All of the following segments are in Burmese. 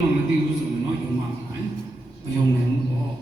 မမသိဘူးဆိုရင်တော့ယုံမှာမနိုင်မယုံနိုင်ဘူးပေါ့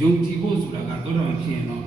ယုံကြည်ဖို့ဆိုတာကသောတာပန်ဖြစ်ရင်တော့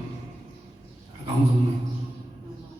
အကောင်းဆုံးပဲ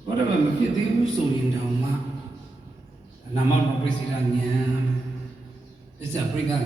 သောတာပန်မဖြစ်သေးဘူးဆိုရင်တောင်မှနာမောပရိစိတဉာဏ်အစ္ဆပရိကဉာဏ်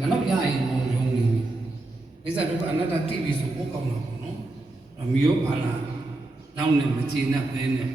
ဒါတော့ရရင်ဘုံယုံနေပြီအစ္ဆဒုက္ခအနတ္တတိပြီဆိုပိုကောင်းတာပေါ့နော်အမိယောပါလာနောက်နဲ့မကျေနပ်ပဲနဲ့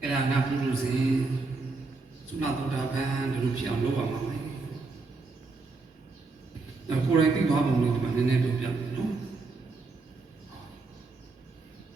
အဲ့ဒါနာပုရုဇေသုနာသောတာပန်ဒီလိုဖြစ်အောင်လုပ်ပါမှာမ ယ်တော့ကိုယ်တိုင်သိသွားပုံလေးဒီမှာနည်းနည်းပြောပြမယ်နော်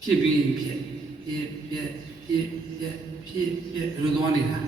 ဖြစ်ပြီးဖြစ်ဖြစ်ဖြစ်ဖြစ်ဖြစ်ဖြစ်ဖြစ်ဘယ်လိုသွားနေတာ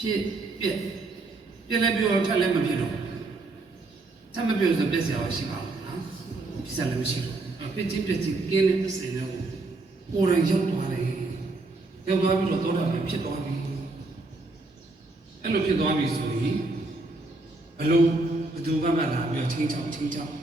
ဖြစ်ပြက်ပြက်လည်းပြောထက်လည်းမဖြစ်တော့ထက်မပြောဆိုပြက်စရာရှိပါဘူးနော်ဖြစ်စလည်းမရှိတော့ပြက်ချင်းပြက်ချင်းကင်းတဲ့အစင်တော့ကိုယ်တိုင်ရောက်သွားတယ်ရောက်သွားပြီးတော့သောတာပန်ဖြစ်သွားပြီအဲ့လိုဖြစ်သွားပြီဆိုရင်ဘယ်လို ဘယ်သူကမှလာပြီးတော့ချင်းချောင်းချင်းချောင်း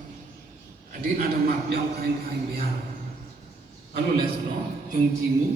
အတင်းအဓမ္မပြောင်းခိုင်းခိုင်းမရတော့ဘာလို့လဲဆိုတော့ယုံကြည်မှု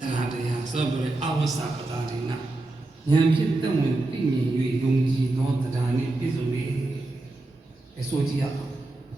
တရားတရားဆိုပြီးအဝဆပတာရိနာဉာဏ်ဖြင့်တတ်ဝင်သိမြင်၍ယုံကြည်သောတရားနှင့်ပြည့်စုံ၏အစိုးကြည့်ရအောင်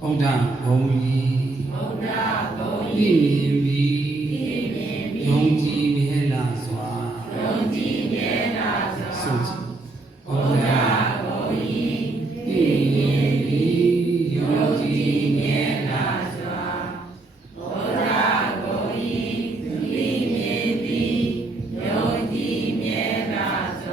ဘုရားဘုံကြီးဘုရားဘုံကြီးသိမြင်ပြီးယုံကြည်မြဲလာစွာယုံကြည်မြဲလာစွာ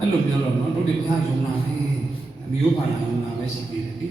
အဲ့လိုပြောတော့နော်တို့တွေဘုရားယုံလာတယ်အမျိုးပါလာယုံလာပဲရှိသေးတယ်လေ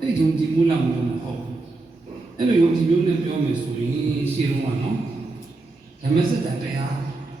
အဲ့ဒီယုံကြည်မှုလောက်မျိုးမဟုတ်ဘူးအဲ့လိုယုံကြည်မျိုးနဲ့ပြောမယ်ဆိုရင်ရှင်းလုံးကနော်ဓမ္မစကြာတရား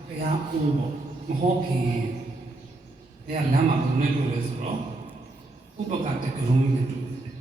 တရားအိုးပေါ့မဟုတ်ခင်တရားလမ်းမှာဘုံနဲ့လို့လဲဆိုတော့ဥပကတကရုံးနဲ့တူတယ်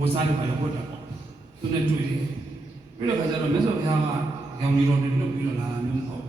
ဝစားရပါလို့ဟုတ်တာပေါ့သူနဲ့တွေ့တယ်ပြီးတော့ခါကျတော့မြတ်စွာဘုရားကရောင်ကြီးတော်တွေလွတ်ပြီးတော့လာတာမျိုးမဟုတ်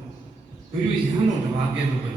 ဘူးရိုးရိုးရဟန်းတော်တစ်ပါးကဲလို့ပဲလာတာ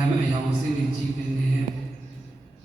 ဒါပေမဲ့အရောင်စင်းကြီးကြီးနေတယ်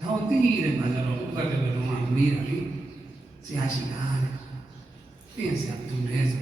တော့တိတဲ့ခါကျတော့ဥပကတကရုံးကမေးတာလေဆရာရှိလားတဲ့ပြင်ဆရာသူလဲဆို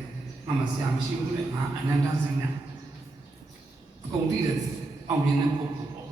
အမဆရာမရှိဘူးလေငါအနန္တစိတ်နဲ့အကုန်တည်တယ်အောင်မြင်တဲ့ပုဂ္ဂိုလ်ပေါ့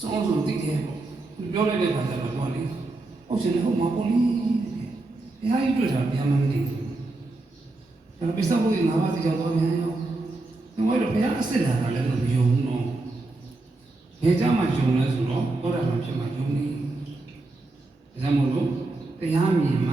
စောစောသိတယ်ပေါ့ပြောလိုက်တဲ့ခါကျတော့ဘောလေဟုတ်ရှင်လည်းဟုတ်မှာပေါ့လေဘုရားကြီးတွေ့တာဘုရားမမသိဘူးဒါပေမဲ့ဘုရားငါးပါးသိကြတော့မြန်ရောဒီဝိုင်းတော့ဘုရားအစ်စ်လာတာလည်းမယုံဘူး နော်ဘယ်ကြမှာယုံလဲဆိုတော့ဘောရမှာဖြစ်မှာယုံနေဒါကြောင့်မို့လို့တရားမြင်မှ